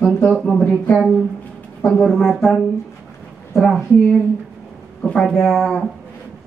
untuk memberikan penghormatan terakhir kepada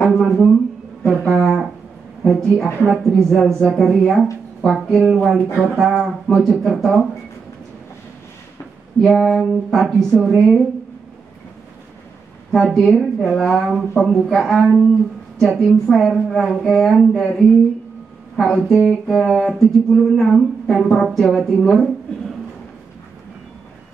almarhum Bapak Haji Ahmad Rizal Zakaria Wakil Wali Kota Mojokerto yang tadi sore hadir dalam pembukaan Jatim Fair rangkaian dari HUT ke-76 Pemprov Jawa Timur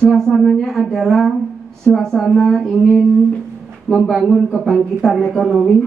Suasananya adalah suasana ingin membangun kebangkitan ekonomi.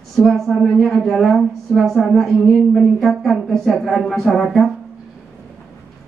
Suasananya adalah suasana ingin meningkatkan kesejahteraan masyarakat.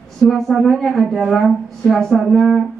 Suasananya adalah suasana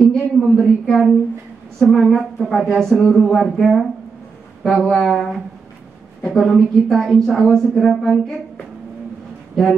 ingin memberikan semangat kepada seluruh warga bahwa ekonomi kita insya Allah segera bangkit dan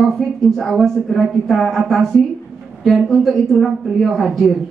COVID insya Allah segera kita atasi dan untuk itulah beliau hadir.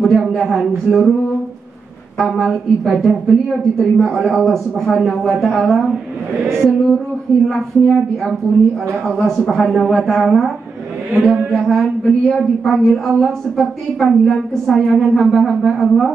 Mudah-mudahan seluruh amal ibadah beliau diterima oleh Allah Subhanahu wa taala. Seluruh hilafnya diampuni oleh Allah Subhanahu wa taala. Mudah-mudahan beliau dipanggil Allah seperti panggilan kesayangan hamba-hamba Allah.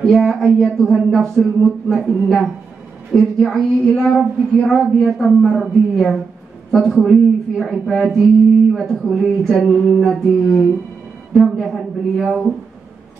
Ya ayyatuhan nafsul mutmainnah irji'i ila rabbiki radiyatan mardiyah fadkhuli fi ibadi wa tadkhuli jannati mudah-mudahan beliau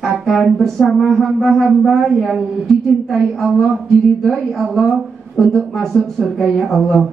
akan bersama hamba-hamba yang dicintai Allah, diridhoi Allah untuk masuk surganya Allah.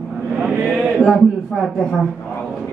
Lahul Fatihah.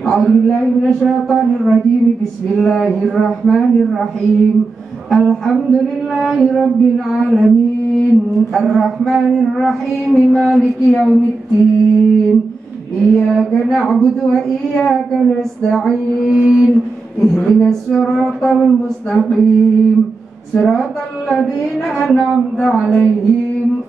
A'udzubillahi minasyaitonir rajim. Bismillahirrahmanirrahim. Alhamdulillahi rabbil alamin. Arrahmanirrahim. Maliki yaumiddin. Iyyaka na'budu wa iyyaka nasta'in. اهدنا الصراط المستقيم صراط الذين أنعمت عليهم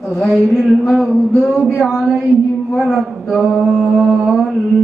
غير المغضوب عليهم ولا الضالين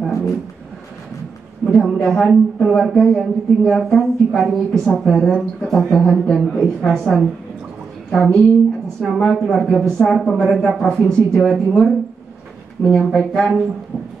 Amin. Mudah-mudahan keluarga yang ditinggalkan diparingi kesabaran, ketabahan, dan keikhlasan. Kami atas nama keluarga besar pemerintah Provinsi Jawa Timur menyampaikan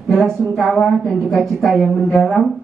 bela sungkawa dan duka cita yang mendalam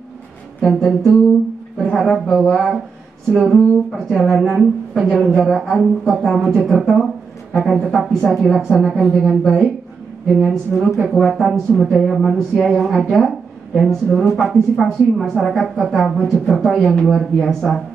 dan tentu berharap bahwa seluruh perjalanan penyelenggaraan Kota Mojokerto akan tetap bisa dilaksanakan dengan baik dengan seluruh kekuatan sumber daya manusia yang ada dan seluruh partisipasi masyarakat Kota Mojokerto yang luar biasa.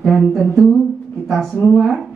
Dan tentu kita semua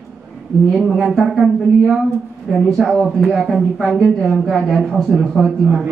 ingin mengantarkan beliau dan insya Allah beliau akan dipanggil dalam keadaan husnul khotimah.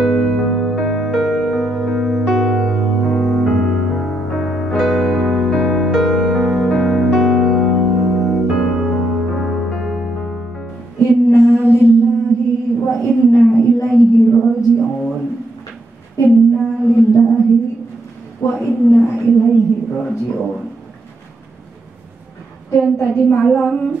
Dan tadi malam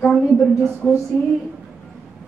kami berdiskusi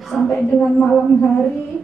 sampai dengan malam hari.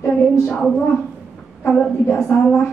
Dan insya Allah kalau tidak salah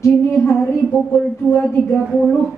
dini hari pukul 2.30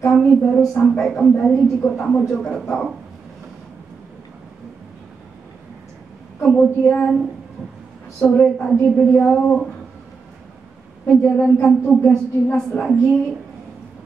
kami baru sampai kembali di kota Mojokerto. Kemudian sore tadi beliau menjalankan tugas dinas lagi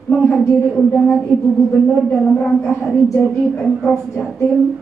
menghadiri undangan Ibu Gubernur dalam rangka hari jadi Pemprov Jatim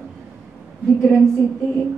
di Grand City.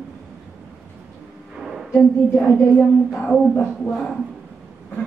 Dan tidak ada yang tahu bahwa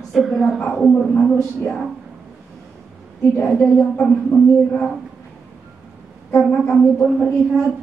seberapa umur manusia tidak ada yang pernah mengira. Karena kami pun melihat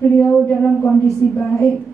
Beliau dalam kondisi baik,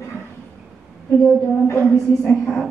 beliau dalam kondisi sehat,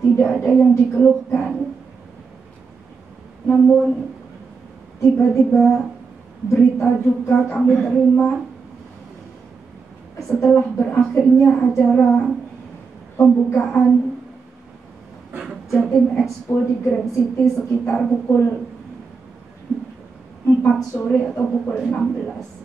tidak ada yang dikeluhkan. Namun tiba-tiba berita duka kami terima. Setelah berakhirnya acara pembukaan Jatim Expo di Grand City sekitar pukul 4 sore atau pukul 16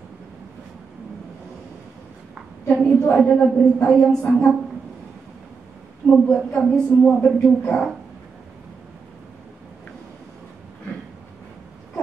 dan itu adalah berita yang sangat membuat kami semua berduka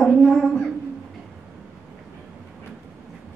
karena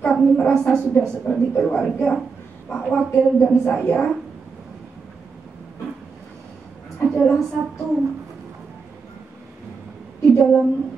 kami merasa sudah seperti keluarga Pak Wakil dan saya adalah satu di dalam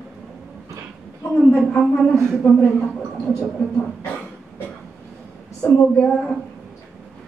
mengemban amanah di pemerintah Kota Mojokerto. Semoga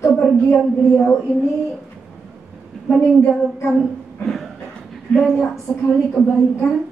kepergian beliau ini meninggalkan banyak sekali kebaikan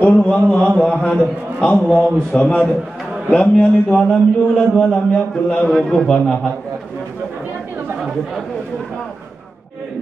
قل هو الله أحد الله الصمد. لم يلد ولم يولد ولم يكن له كفوا أحد.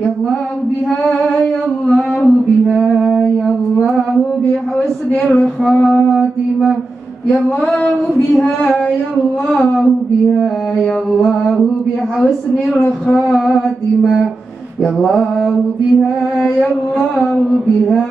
يا الله بها يا الله بها يا الله بحسن الخاتمة. يا الله بها يا الله بها يا الله بحسن الخاتمة. يا الله بها يا الله بها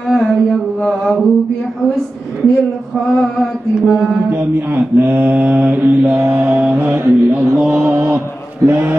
يا الله بحسن الخاتمة. جميعا لا إله إلا الله لا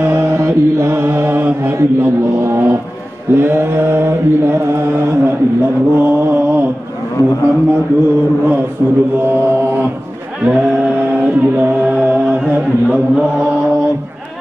إله إلا الله لا إله إلا الله محمد رسول الله لا إله إلا الله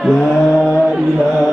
لا إله